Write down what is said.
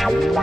Wow.